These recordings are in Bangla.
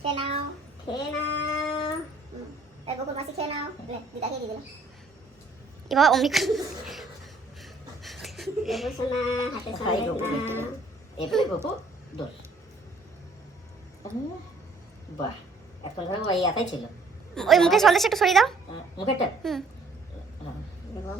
খেয়ে নাও খেয়ে নাও বকুল মাসি খেয়ে নাও লে দিদাকে দিয়ে দিলাম। এবার অমনি বকুল সোনা হাতে হাই সঙ্গে গপু মিষ্টি নাও দাও। এবারে গপু দোষ বাহ এখন ধরো ওই একাই ছিল। ওই মুখে সন্দেশ একটু সরিয়ে দাও। আহ, মুখেরটা? হুম। হ্যাঁ।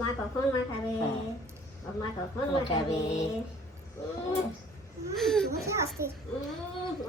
মা কখন মা খাবে হ্যাঁ। মা কখন মা খাবে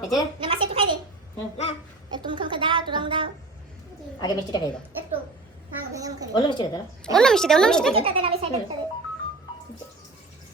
এই যে না মাসি একটু খাই দে হুম। না একটু মুখে মুখে দাও একটু রং দাও আগে মিষ্টিটা খাই দাও। একটু হ্যাঁ অন্য মিষ্টিটা দাও অন্য মিষ্টি অন্য মিষ্টি দে এটা দে আমি সাইডে দে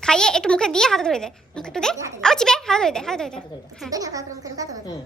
খাইয়ে একটু মুখে দিয়ে হাতে ধরে দে। মুখে একটু দে। আবার চিপে হাতে ধরে দে হাতে ধরে দে। হ্যাঁ।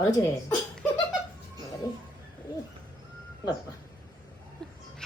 অরুচি হয়ে গেছে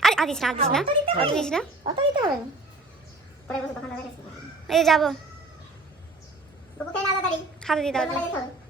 আর আর না আর। দিস না আর দিস না কত দিতে হবে? এই যাব। খেয়ে হাতে দাও। হবে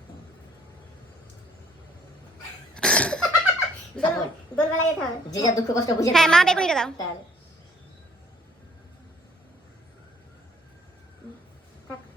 দোলবেলা যেতে হবে। যে যা দুঃখ কষ্ট বুঝে হ্যাঁ মা বেগুনিটা দাও। তাহলে।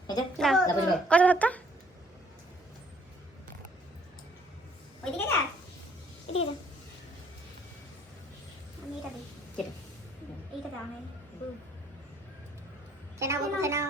এই যে দাও। না বুঝবে কত ভাগটা ওইদিকে যা। এদিকে যা। আমি এটা দিই। এইটা দাও না খেয়ে নাও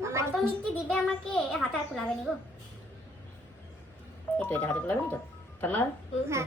বুকু কত মিষ্টি দিবে আমাকে। এ হাতে আর কুলাবে নি গো। এটা হাতে তোলাবে তো? হ্যাঁ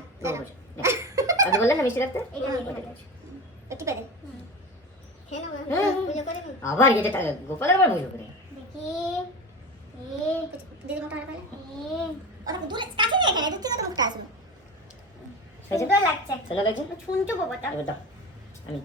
আপনি বললেন না মিষ্টি রাখতে। পুজো আবার টা- গোপালের আবার বুঝো করে আমি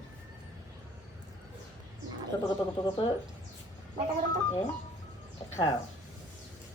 খাও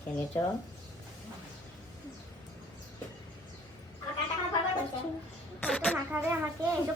খেয়ে নিয়েছো আমার কাটা খাওয়া ভয় ভয় করছে তো না আমাকে কিছু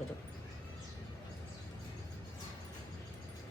কিছু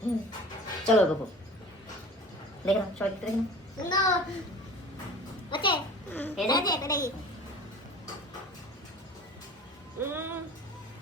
হুম, চলো গপু। দেখে নাও সবাই দেখে নাও। সুন্দর হচ্ছে যে। এটা দেখি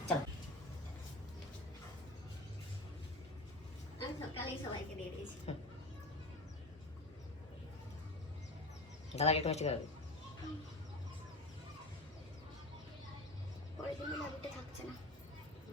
চলো। আমি সকালেই সবাইকে দিয়ে দিয়েছি। দাদাকে একটু মিষ্টি করে দিই। পরের দিন লাড্ডুটা থাকছে না বড় মাকে আর রাখে মিষ্টিটা আর ওটা দিয়ে হাত দিস হ্যাঁ রইবে ওই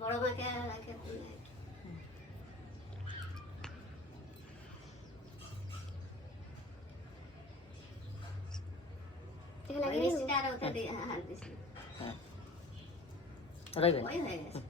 হয়ে গেছে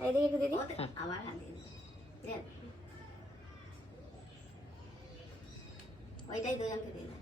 এদিকে একটু দিদি ওতে আবার হাত দিয়ে দিস। দে। ওইটাই দুজনকে দিলাম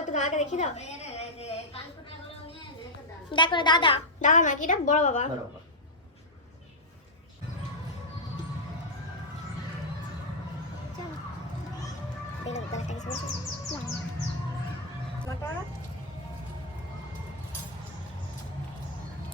একটু দাদাকে দেখিয়ে দাও দেখো না দাদা দাদা না কি এটা বড় বাবা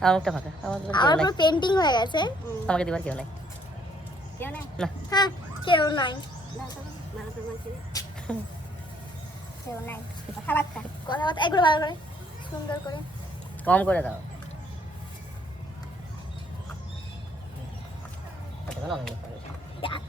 আমার ফাঁকা আমার পেন্টিং হয়ে গেছে আমাকে দিবার কেউ নাই কেউ নেই না হ্যাঁ কেউ নাই কেউ নাই। কথাবার্তা কথাবার্তা এগুলো ভালো করে সুন্দর করে। কম করে দাও?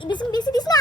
বেশি বেশি দিস না।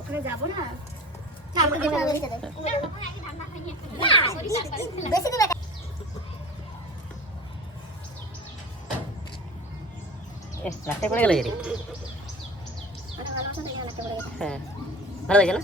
ওখানে যাব না। বেশি দিবে রাস্তায় পড়ে গেল। হ্যাঁ। ভালো হয়েছে না?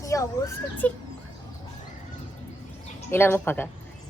এনার মুখ ফাঁকা।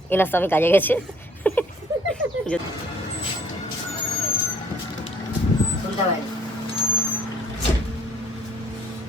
এনার স্বামী কাজে গেছে।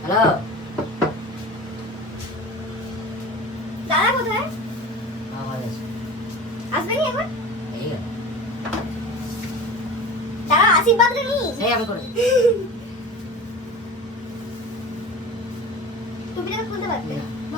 হ্যালো? দাদা কোথায়? আসবে নি এখন? দাদা আশীর্বাদ আমি করে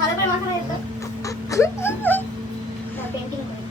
ভালো করে মাথা যেত পেন্টিং করে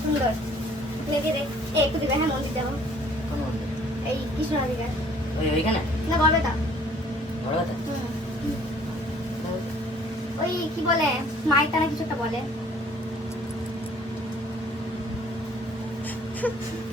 সুন্দর। মেঘে দেখ। একটু দিবে হ্যাঁ মন্দির যাব। এই কৃষ্ণ রাধিকার ওই ওইখানে? না বলবে তা কথা ওই কি বলে? মায়ের টানা কিছু একটা বলে।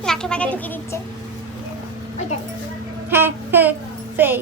নাকে পাকা ঢুকিয়ে দিচ্ছে। ওইটা হ্যাঁ হ্যাঁ সেই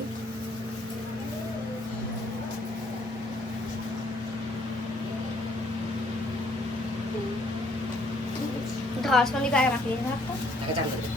ধর সন্দীপ আগে মাখিয়ে ধর।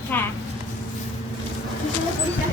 হ্যাঁ কি পরিষ্কার।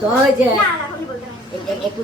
তো যে- একটু।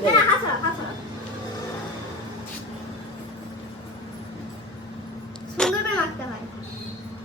সুন্দর করে মাখতে হয়।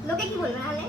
লোকে কি বলবে নাহলে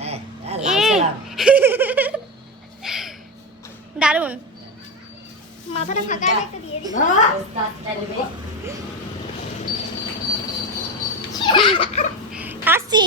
এ। ছিলাম। দারুণ। মাথাটা ফাঁকা একটা দিয়ে দিই। না, দে। হাসছি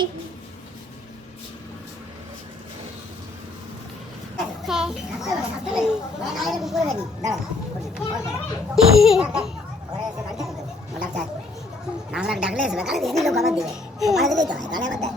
আমরা ডাকলে আসবে গালে দিয়ে লোক আবার দিবে গালে দিলেই তো হয়। গালে আবার দেয়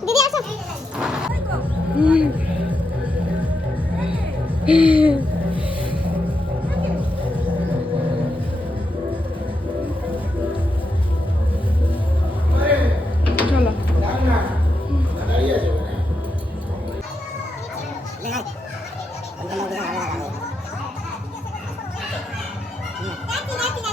দিদি আসো তোর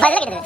বাইরে কেটে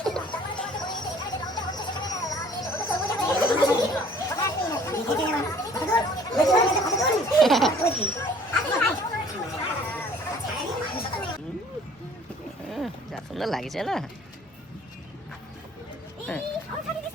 যা সুন্দর লাগছে না?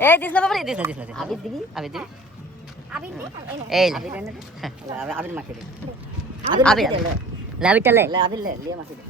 এই দিস না বাবা দিস না দিস না। আবির দিবি? আবির দিবি? এই আবির মাখে দে। আবির আবির লে আবিরটা লে। লে আবির লে লিয়ে মাখে দে।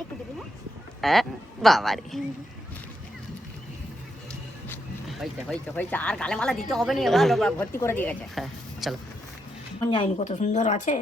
একটু দিবি হ্যাঁ? হ্যাঁ বাবা রে হইছে হইছে হইছে আর গালে মালা দিতে হবে না লোক ভর্তি করে দিয়ে গেছে। চলো। এখন যাইনি কত সুন্দর আছে।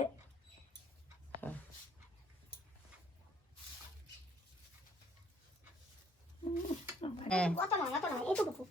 হ্যাঁ। অত নয় অত নয় এটুকু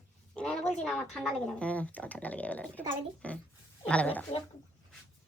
বলছি না আমার ঠান্ডা লেগে যাবে। হ্যাঁ তোমার ঠান্ডা লেগে গেল। একটু গালে দিই হ্যাঁ ভালো একটু।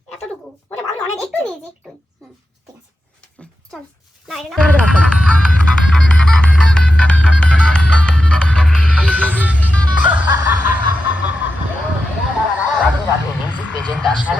এতটুকু? ওটা ভাবলি অনেক একটু নিয়েছি একটু। হুম ঠিক আছে। চল না এটা না।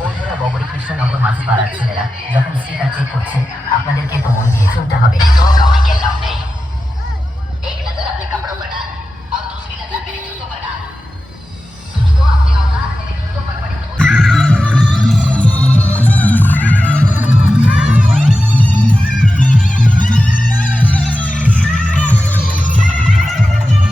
বন্ধুরা বগরী কৃষ্ণনগর ছেলেরা যখন চেক করছে আপনাদেরকে তো মন দিয়ে শুনতে হবে।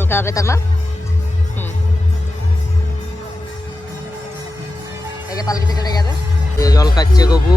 জল খাওয়াবে তার মা হুম। এই পালকিতে চলে যাবে। জল খাচ্ছে গবু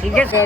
ঠিক আছে।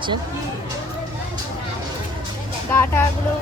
ঘুমাচ্ছে গাটাগুলো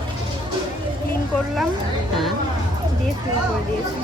ক্লিন করলাম। হ্যাঁ। দিয়ে ক্লিন করে দিয়েছি।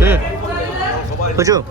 হ্যাঁ। হুম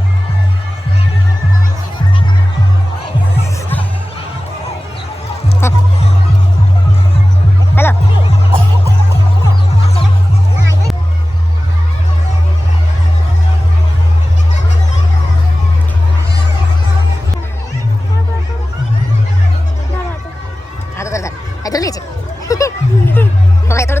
বাবা এত বড়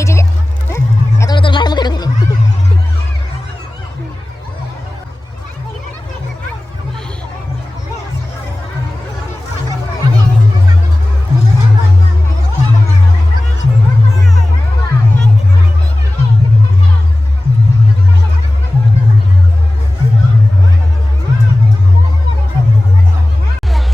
দেখে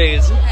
13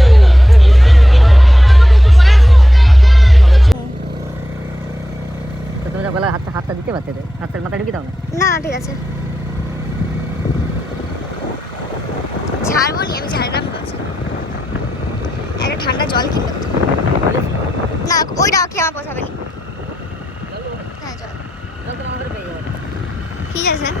ঠিক আছে না,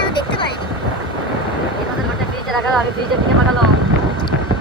আমি দেখতে পাইনি। ফ্রিজে রাখা আমি ফ্রিজে কিনে পাঠালাম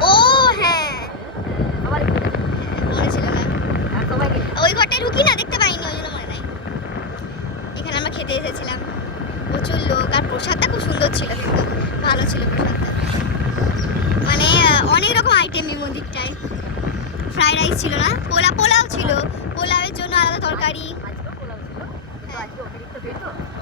ও হ্যাঁ। মনে ছিল না ওই ঘরটায় ঢুকি না দেখতে পাইনি ওই জন্য মনে নাই। এখানে আমরা খেতে এসেছিলাম। প্রচুর লোক আর প্রসাদটা খুব সুন্দর ছিল ভালো ছিল প্রসাদটা। মানে অনেক রকম আইটেম এই মন্দিরটায়। ফ্রাইড রাইস ছিল না? পোলা পোলাও ছিল। জন্য আলাদা তরকারি। হ্যাঁ।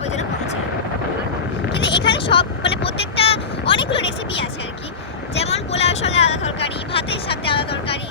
ওই জন্য করেছিল কিন্তু এখানে সব মানে প্রত্যেকটা অনেকগুলো রেসিপি আছে আর কি। যেমন পোলাওয়ের সঙ্গে আলাদা তরকারি, ভাতের সাথে আলাদা তরকারি।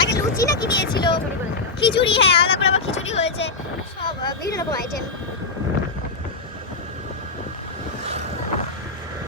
আগে লুচি নাকি দিয়েছিল? খিচুড়ি হ্যাঁ আলাদা করে আবার খিচুড়ি হয়েছে। সব বিভিন্ন রকম আইটেম